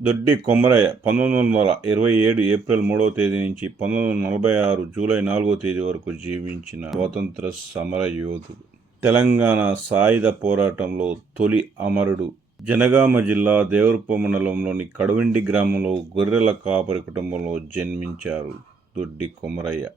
దొడ్డి కొమరయ్య పంతొమ్మిది వందల ఇరవై ఏడు ఏప్రిల్ మూడవ తేదీ నుంచి పంతొమ్మిది వందల నలభై ఆరు జూలై నాలుగవ తేదీ వరకు జీవించిన స్వాతంత్ర సమర యోధుడు. తెలంగాణ సాయుధ పోరాటంలో తొలి అమరుడు. జనగామ జిల్లా దేవరప మండలంలోని కడవిండి గ్రామంలో గొర్రెల కాపరి కుటుంబంలో జన్మించారు దొడ్డి కొమరయ్య.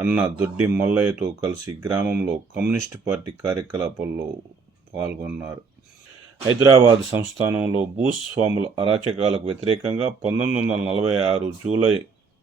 అన్న దొడ్డి మల్లయ్యతో కలిసి గ్రామంలో కమ్యూనిస్ట్ పార్టీ కార్యకలాపాల్లో పాల్గొన్నారు. హైదరాబాద్ సంస్థానంలో భూస్వాముల అరాచకాలకు వ్యతిరేకంగా పంతొమ్మిది వందల నలభై ఆరు జూలై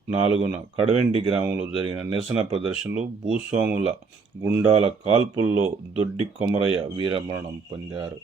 నాలుగున కడవెండి గ్రామంలో జరిగిన నిరసన ప్రదర్శనలు భూస్వాముల గుండాల కాల్పుల్లో దొడ్డి కొమరయ్య వీరమరణం పొందారు.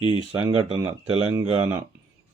ఈ సంఘటన తెలంగాణ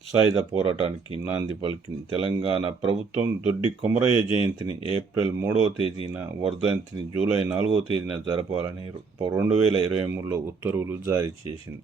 సాయుధ పోరాటానికి నాంది పలికింది. తెలంగాణ ప్రభుత్వం దొడ్డి కొమరయ్య జయంతిని ఏప్రిల్ మూడవ తేదీన వర్ధంతిని జూలై నాలుగవ తేదీన జరపాలని రెండు వేల ఇరవై మూడులో ఉత్తర్వులు జారీ చేసింది.